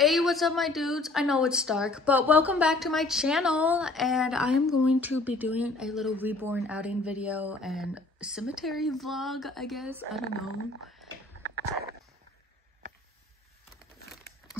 Hey, what's up my dudes? I know it's dark, but welcome back to my channel and I'm going to be doing a little reborn outing video and cemetery vlog, I guess. I don't know.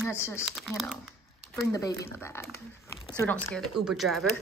Let's just, you know, bring the baby in the bag so we don't scare the Uber driver.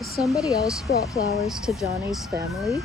Somebody else brought flowers to Johnny's family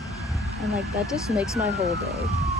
and like that just makes my whole day.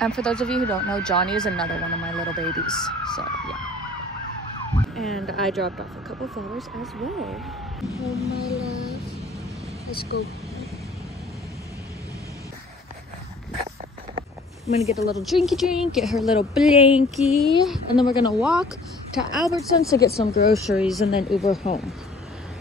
And for those of you who don't know, Johnny is another one of my little babies. So, yeah. And I dropped off a couple flowers as well. Oh, my love. Let's go. I'm gonna get a little drinky drink, get her little blankie, and then we're gonna walk to Albertsons to get some groceries and then Uber home.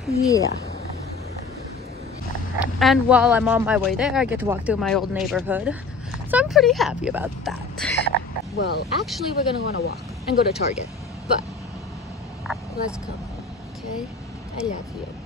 Yeah. And while I'm on my way there, I get to walk through my old neighborhood. So I'm pretty happy about that. Well, actually, we're gonna wanna walk and go to Target, but let's go, okay? I love you.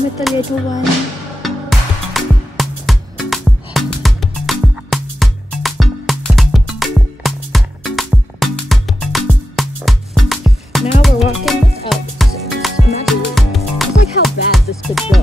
Time with the little one. How bad this could go.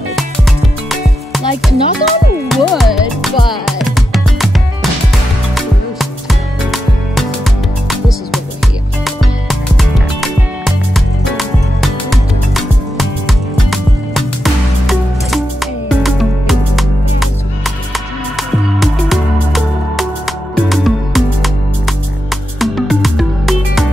Like knock on wood, but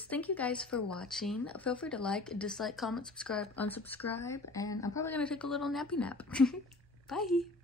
Thank you guys for watching. Feel free to like, dislike, comment, subscribe, unsubscribe, and I'm probably gonna take a little nappy nap. Bye!